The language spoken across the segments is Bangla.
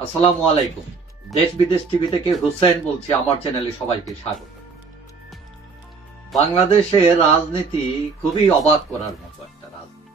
আসসালামু আলাইকুম। দেশ বিদেশ টিভি থেকে হুসেন বলছি, আমার চ্যানেলে সবাইকে স্বাগত। বাংলাদেশের রাজনীতি খুবই অবাক করার মতো একটা রাজনীতি।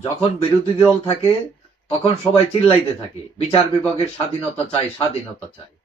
যখন বিরোধী দল থাকে, তখন সবাই চিল্লাইতে থাকে, বিচার বিভাগের স্বাধীনতা চাই স্বাধীনতা চাই।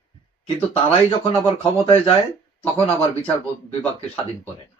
কিন্তু তারাই যখন আবার ক্ষমতায় যায়, তখন আবার বিচার বিভাগকে স্বাধীন করে না।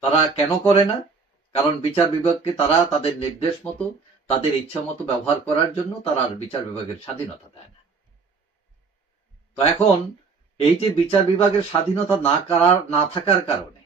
তারা কেন করে না? কারণ বিচার বিভাগকে তারা তাদের নির্দেশ মতো তাদের ইচ্ছা মতো ব্যবহার করার জন্য তারা আর বিচার বিভাগের স্বাধীনতা দেয় না। তো এখন এই যে বিচার বিভাগের স্বাধীনতা না করার, না থাকার কারণে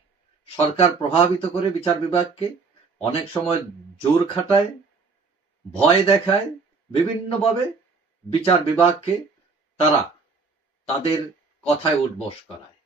সরকার প্রভাবিত করে বিচার বিভাগকে অনেক সময় জোর খাটায়, ভয় দেখায়, বিভিন্নভাবে বিচার বিভাগকে তারা তাদের কথায় উঠবস করায়।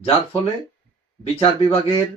যার ফলে বিচার বিভাগের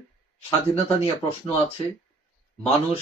স্বাধীনতা নিয়ে প্রশ্ন আছে, মানুষ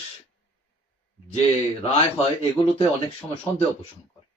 যে রায় হয়, এগুলোতে অনেক সময় সন্দেহ পোষণ করে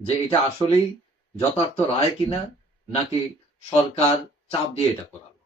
যে এটা আসলেই যথার্থ রায় কিনা, নাকি সরকার চাপ দিয়ে এটা করালো।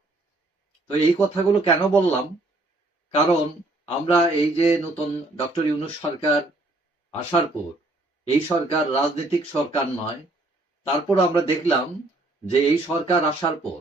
তো এই কথাগুলো কেন বললাম? কারণ আমরা এই যে নতুন ডক্টর ইউনুস সরকার আসার পর, এই সরকার রাজনৈতিক সরকার নয়, তারপর আমরা দেখলাম যে এই সরকার আসার পর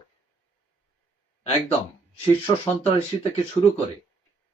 একদম শীর্ষ সন্ত্রাসী থেকে শুরু করে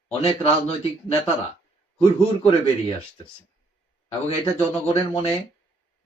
অনেক রাজনৈতিক নেতারা হুড়হুড় করে বেরিয়ে আসতেছে। এবং এটা জনগণের মনে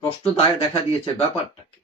প্রশ্ন দেখা দিয়েছে ব্যাপারটা কি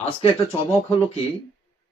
আজকে একটা চমক হলো কি?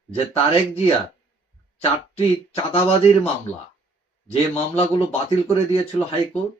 যে তারেক জিয়া চারটি চাঁদাবাজির মামলা, যে মামলাগুলো বাতিল করে দিয়েছিল হাইকোর্ট,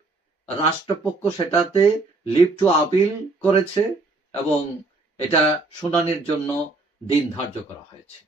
রাষ্ট্রপক্ষ সেটাতে লিভ টু আপিল করেছে এবং এটা শুনানির জন্য দিন ধার্য করা হয়েছে।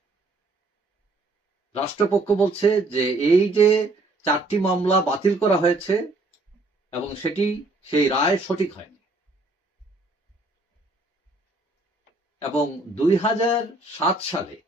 রাষ্ট্রপক্ষ বলছে যে এই যে চারটি মামলা বাতিল করা হয়েছে এবং সেটি, সেই রায় সঠিক হয়নি। এবং দুই হাজার সাত সালে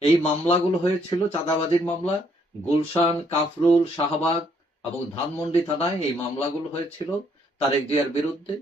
এই মামলাগুলো হয়েছিল, চাঁদাবাজির মামলা, গুলশান, কাফরুল, শাহবাগ এবং ধানমন্ডি থানায় এই মামলাগুলো হয়েছিল তারেক জিয়ার বিরুদ্ধে।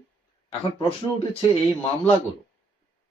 এখন প্রশ্ন উঠেছে, এই মামলাগুলো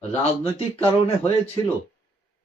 রাজনৈতিক কারণে হয়েছিল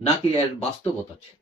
নাকি এর বাস্তবতা ছিল?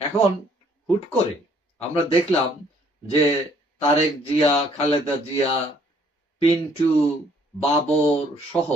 এখন হুট করে আমরা দেখলাম যে তারেক জিয়া, খালেদা জিয়া, পিন্টু, বাবর সহ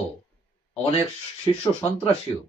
অনেক শীর্ষ সন্ত্রাসীও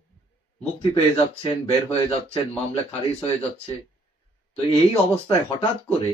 মুক্তি পেয়ে যাচ্ছেন, বের হয়ে যাচ্ছেন, মামলা খারিজ হয়ে যাচ্ছে। তো এই অবস্থায় হঠাৎ করে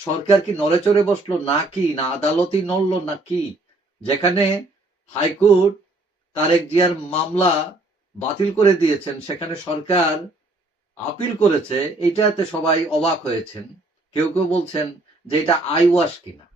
সরকার কি নড়ে চড়ে বসল? নাকি না আদালতই নড়লো? নাকি যেখানে হাইকোর্ট তারেক জিয়ার মামলা বাতিল করে দিয়েছেন, সেখানে সরকার আপিল করেছে এইটাতে সবাই অবাক হয়েছেন। কেউ কেউ বলছেন যে এটা আইওয়াস কিনা।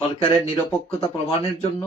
সরকারের নিরপেক্ষতা প্রমাণের জন্য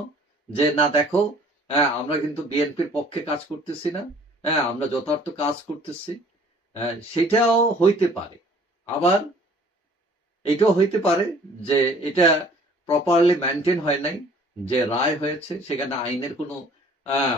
যে না দেখো হ্যাঁ আমরা কিন্তু বিএনপির পক্ষে কাজ করতেছি না হ্যাঁ আমরা যথার্থ কাজ করতেছি। হ্যাঁ, সেটাও হইতে পারে। আবার এটাও হইতে পারে যে এটা প্রপারলি মেনটেন হয় নাই যে রায় হয়েছে সেখানে আইনের কোনো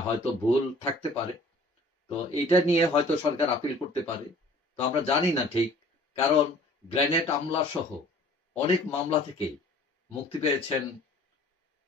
হয়তো ভুল থাকতে পারে। তো এটা নিয়ে হয়তো সরকার আপিল করতে পারে। তো আমরা জানি না ঠিক, কারণ গ্রেনেড আমলা সহ অনেক মামলা থেকেই মুক্তি পেয়েছেন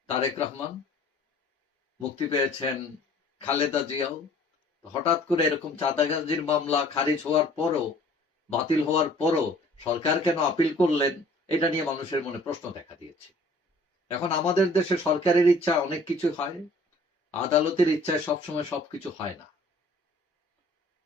তারেক রহমান, মুক্তি পেয়েছেন খালেদা জিয়াও। হঠাৎ করে এরকম চাঁদাগাজির মামলা খারিজ হওয়ার পরও, বাতিল হওয়ার পরও সরকার কেন আপিল করলেন, এটা নিয়ে মানুষের মনে প্রশ্ন দেখা দিয়েছে। এখন আমাদের দেশে সরকারের ইচ্ছা অনেক কিছু হয়, আদালতের ইচ্ছায় সবসময় সবকিছু হয় না।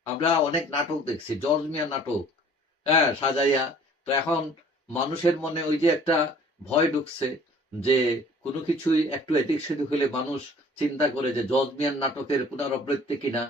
আমরা অনেক নাটক দেখছি, জর্জ মিয়া নাটক হ্যাঁ সাজাইয়া তো এখন মানুষের মনে ওই যে একটা ভয় ঢুকছে যে কোনো কিছুই একটু এদিক সেদিক হলে মানুষ চিন্তা করে যে জজ মিয়ার নাটকের পুনরাবৃত্তি কিনা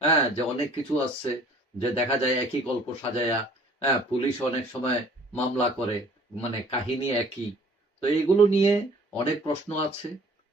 হ্যাঁ যে অনেক কিছু আছে যে দেখা যায় একই গল্প সাজায়া হ্যাঁ পুলিশ অনেক সময় মামলা করে মানে কাহিনী একই। তো এইগুলো নিয়ে অনেক প্রশ্ন আছে,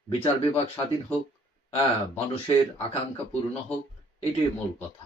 বিচার বিভাগ স্বাধীন হোক হ্যাঁ মানুষের আকাঙ্ক্ষা পূর্ণ হোক, এটাই মূল কথা।